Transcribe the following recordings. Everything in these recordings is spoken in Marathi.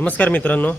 नमस्कार मित्रांनो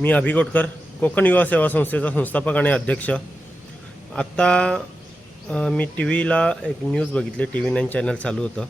मी अभिगोटकर कोकण युवा सेवा संस्थेचा संस्थापक आणि अध्यक्ष. आत्ता मी टी व्हीला एक न्यूज बघितली टी व्ही नाईन चॅनल चालू होतं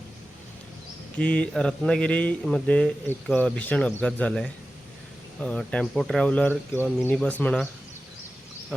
की रत्नागिरीमध्ये एक भीषण अपघात झाला आहे टेम्पो ट्रॅव्हलर किंवा मिनी बस म्हणा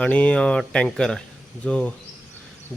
आणि टँकर जो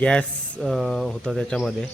गॅस होता त्याच्यामध्ये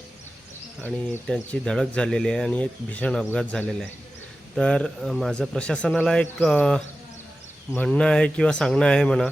आणि त्यांची धडक झालेली आहे आणि एक भीषण अपघात झालेला आहे. तर माझं प्रशासनाला एक म्हणणं आहे किंवा सांगणं आहे म्हणा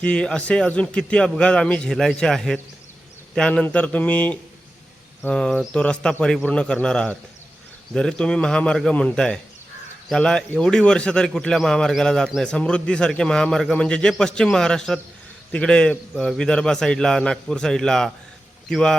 की असे अजून किती अपघात आम्ही झेलायचे आहेत त्यानंतर तुम्ही तो रस्ता परिपूर्ण करणार आहात. जरी तुम्ही महामार्ग म्हणताय त्याला एवढी वर्ष तरी कुठल्या महामार्गाला जात नाही. समृद्धीसारखे महामार्ग म्हणजे जे पश्चिम महाराष्ट्रात तिकडे विदर्भा साईडला नागपूर साईडला किंवा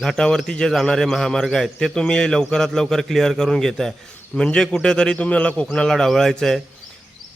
घाटावरती जे जाणारे महामार्ग आहेत ते तुम्ही लवकरात लवकर क्लिअर करून घेत आहे म्हणजे कुठेतरी तुम्हाला कोकणाला डावळायचं आहे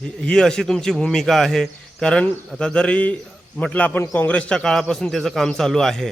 ही ही अशी तुमची भूमिका आहे. कारण आता जरी म्हटलं आपण काँग्रेसच्या काळापासून त्याचं काम चालू आहे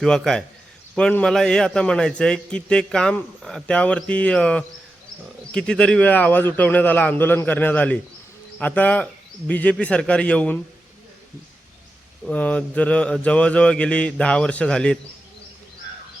किंवा काय पण मला हे आता म्हणायचं आहे की ते काम त्यावरती कितीतरी वेळा आवाज उठवण्यात आला आंदोलन करण्यात आली. आता बी जे पी सरकार येऊन जर जवळजवळ गेली दहा वर्ष झालीत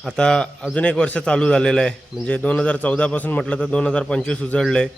आता अजून एक वर्ष चालू झालेलं आहे. म्हणजे दोन हजार चौदापासून म्हटलं तर दोन हजार पंचवीस उजळलं. आहे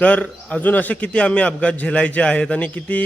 तर अजून असे किती आम्ही अपघात झेलायचे आहेत आणि किती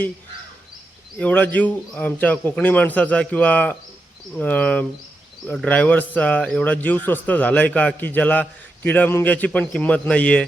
एवढा जीव आमच्या कोकणी माणसाचा किंवा ड्रायव्हर्सचा एवढा जीव स्वस्त झाला आहे का? की ज्याला किडामुंग्याची पण किंमत नाही आहे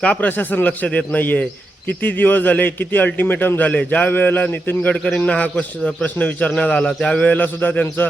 का प्रशासन लक्ष देत नाही आहे किती दिवस झाले किती अल्टिमेटम झाले ज्या वेळेला नितीन गडकरींना हा क्वेश्च प्रश्न विचारण्यात आला त्यावेळेला सुद्धा त्यांचं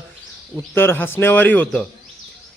उत्तर हसण्यावारी होतं.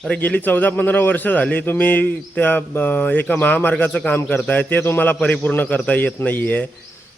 अरे गेली चौदा पंधरा वर्ष झाली तुम्ही त्या एका महामार्गाचं काम करताय ते तुम्हाला परिपूर्ण करता येत नाही आहे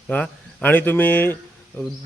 हां? आणि तुम्ही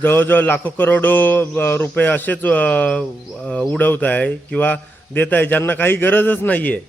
जवळजवळ लाखो करोडो रुपये असेच उडवताय किंवा आहे ज्यांना काही गरजच नाही आहे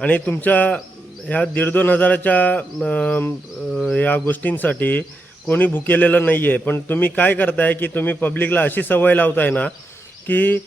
आणि तुमच्या ह्या दीड दोन हजाराच्या या गोष्टींसाठी कोणी भुकेलेलं नाही आहे पण तुम्ही काय करताय की तुम्ही पब्लिकला अशी सवय लावताय ना की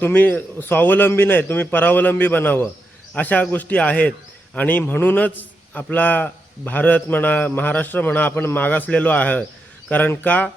तुम्ही स्वावलंबी नाही तुम्ही परावलंबी बनावं. अशा गोष्टी आहेत. आणि म्हणूनच आपला भारत म्हणा महाराष्ट्र म्हणा आपण मागासलेलो आहे. कारण का?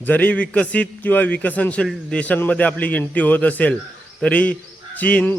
जरी विकसित किंवा विकसनशील देशांमध्ये आपली गिनती होत असेल तरी चीन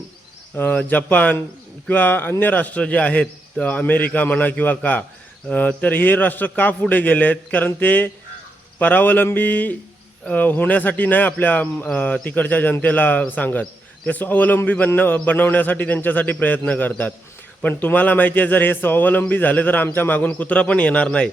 जपान किंवा अन्य राष्ट्र जे आहेत अमेरिका म्हणा किंवा का तर हे राष्ट्र का पुढे गेले आहेत कारण ते परावलंबी होण्यासाठी नाही आपल्या तिकडच्या जनतेला सांगत. ते स्वावलंबी बन बनवण्यासाठी त्यांच्यासाठी प्रयत्न करतात. पण तुम्हाला माहिती आहे जर हे स्वावलंबी झाले तर आमच्या मागून कुत्रा पण येणार नाही.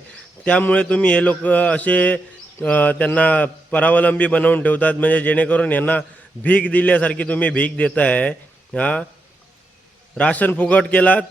त्यामुळे तुम्ही हे लोक असे त्यांना परावलंबी बनवून ठेवतात. म्हणजे जेणेकरून यांना भीक दिल्यासारखी तुम्ही भीक देताय हा? राशन फुकट केलात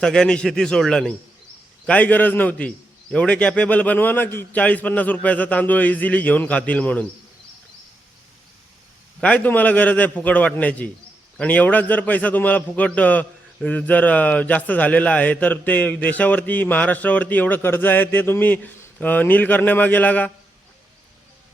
सगळ्यांनी शेती सोडला नाही. काही गरज नव्हती. एवढे कॅपेबल बनवा ना की चाळीस पन्नास रुपयाचा तांदूळ इझिली घेऊन खातील म्हणून. काय तुम्हाला गरज आहे फुकट वाटण्याची? आणि एवढाच जर पैसा तुम्हाला फुकट जर जास्त झालेला आहे तर ते देशावरती महाराष्ट्रावरती एवढं कर्ज आहे ते तुम्ही नील करण्यामागे लागा.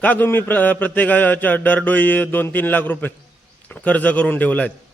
का तुम्ही प्र प्रत्येकाच्या दरडोई दोन तीन लाख रुपये कर्ज करून ठेवला आहेत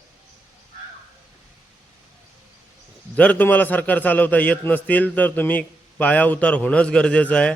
जर तुम्हाला सरकार चालवता येत नसतील तर तुम्ही पाया उतार होणंच गरजेचं आहे.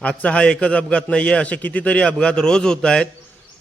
आजचा हा एकच अपघात नाही आहे असे कितीतरी अपघात रोज होत आहेत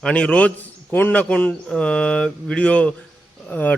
आणि रोज कोण ना कोण व्हिडिओ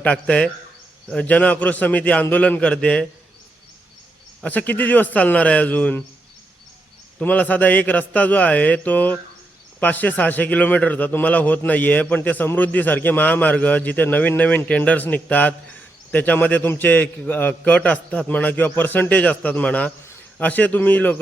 टाकत आहे जनआक्रोश समिती आंदोलन करते. असं किती दिवस चालणार आहे अजून? तुम्हाला साधा एक रस्ता जो आहे तो पाचशे सहाशे किलोमीटरचा तुम्हाला होत नाही आहे पण ते समृद्धीसारखे महामार्ग जिथे नवीन नवीन टेंडर्स निघतात त्याच्यामध्ये तुमचे कट असतात म्हणा किंवा पर्सेंटेज असतात म्हणा असे तुम्ही लोक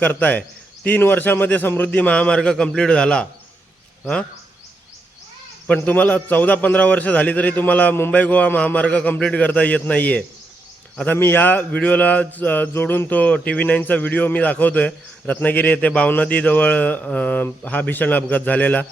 करताय. तीन वर्षामध्ये समृद्धी महामार्ग कंप्लीट झाला. हां? पण तुम्हाला चौदा पंधरा वर्ष झाली तरी तुम्हाला मुंबई गोवा महामार्ग कंप्लीट करता येत नाही आहे आता मी ह्या व्हिडिओला जोडून तो टी व्ही नाईनचा व्हिडिओ मी दाखवतोय. रत्नागिरी येथे बावनदीजवळ हा भीषण अपघात झालेला.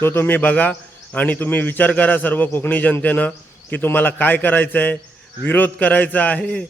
तो तुम्ही बघा आणि तुम्ही विचार करा सर्व कोकणी जनतेनं. की तुम्हाला काय करायचं आहे विरोध करायचा आहे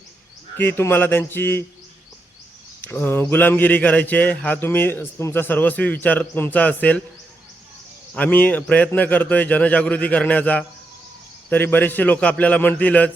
की तुम्हाला त्यांची गुलामगिरी करायची आहे? हा तुम्ही तुमचा सर्वस्वी विचार तुमचा असेल. आम्ही प्रयत्न करतो आहे जनजागृती करण्याचा. तरी बरेचसे लोक आपल्याला म्हणतीलच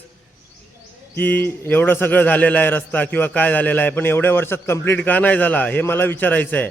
की एवढं सगळं झालेलं आहे रस्ता किंवा काय झालेलं आहे पण एवढ्या वर्षात कंप्लीट का नाही झाला हे मला विचारायचं आहे.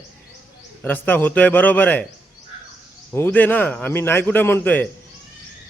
रस्ता होतो आहे बरोबर आहे. होऊ दे ना आम्ही नाही कुठं म्हणतो आहे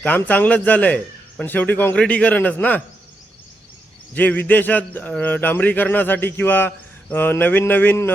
काम चांगलंच झालं आहे पण शेवटी काँक्रिटीकरणच ना? जे विदेशात डांबरीकरणासाठी किंवा नवीन नवीन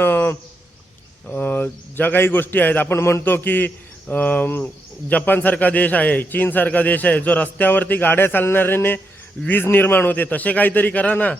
ज्या काही गोष्टी आहेत आपण म्हणतो की जपानसारखा देश आहे चीनसारखा देश आहे जो रस्त्यावरती गाड्या चालणाऱ्याने वीज निर्माण होते तसे काहीतरी करा ना.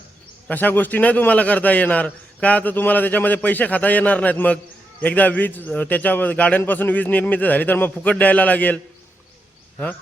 तशा गोष्टी नाही तुम्हाला करता येणार. का आता तुम्हाला त्याच्यामध्ये पैसे खाता येणार नाहीत मग? एकदा वीज त्याच्या गाड्यांपासून वीज निर्मिती झाली तर मग फुकट द्यायला लागेल. हां?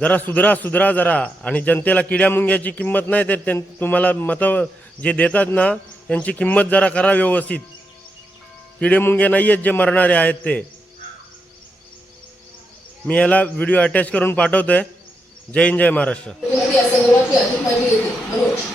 जरा सुधरा सुधरा जरा. आणि जनतेला किड्या मुंग्याची किंमत नाही तर त्यां तुम्हाला मतं जे देतात ना त्यांची किंमत जरा करा व्यवस्थित. किडे मुंगे नाही आहेत जे मरणारे आहेत ते. मी याला व्हिडिओ अटॅच करून पाठवतोय. जय हिंद जय महाराष्ट्रमध्ये या संदर्भातली अधिक माहिती देते मनोज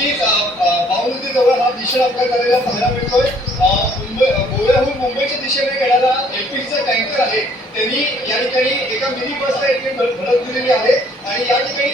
की नक्कीच जवळ हा भीषण अपघात झालेला पाहायला मिळतोय. मुंबई गोव्याहून मुंबईच्या दिशेने येणारा एलपीजीचा टँकर आहे. त्यांनी या ठिकाणी एका मिनी बसला इथे भरत धडक दिलेली आहे. आणि या ठिकाणी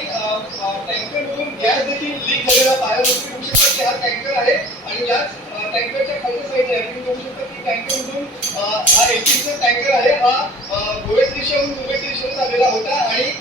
टँकरमधून गॅस देखील लीक झालेला पाहायला मिळतो तुम्ही की हा टँकर आहे. आणि याच टँकरच्या खालच्या साईडला तुम्ही बघू शकता की टँकरमधून हा एलपीजीचा टँकर आहे. हा अ, गोव्याच्या दिशेहून मुंबईच्या दिशेने चाललेला होता. आणि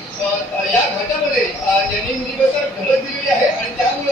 या घाटामध्ये यांनी मिनी बसला धडक दिलेली आहे.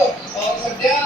आणि सध्या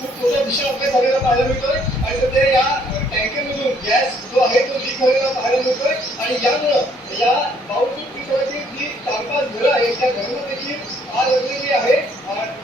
खूप मोठा भीषण अपघात झालेला पाहायला मिळतोय. आणि सध्या या टँकरमधून गॅस जो आहे तो लीक झालेला पाहायला मिळतोय. आणि यामुळं या पाऊस पिकवायची जी चार पाच घरं आहेत त्या घरांना देखील आग लागलेली आहे.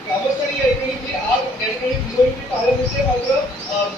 ग्रामस्थांनी या ठिकाणी ती आग या ठिकाणी भिजवलेली पाहायला मिळते. मात्र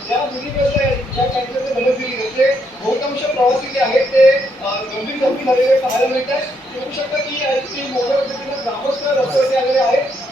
ज्या मिनी बसला ज्या टँकरने मदत दिली त्याचे बहुतांश प्रवासी जे आहेत ते गंभीर जखमी झालेले पाहायला मिळत आहेत तुम्ही शकता की मोठ्या पद्धतीनं ग्रामस्थ रस्त्यावरती आलेले आहेत.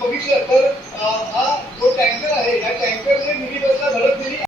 बघितलं तर हा जो टँकर आहे या टँकरने मिनी बसला धडक दिली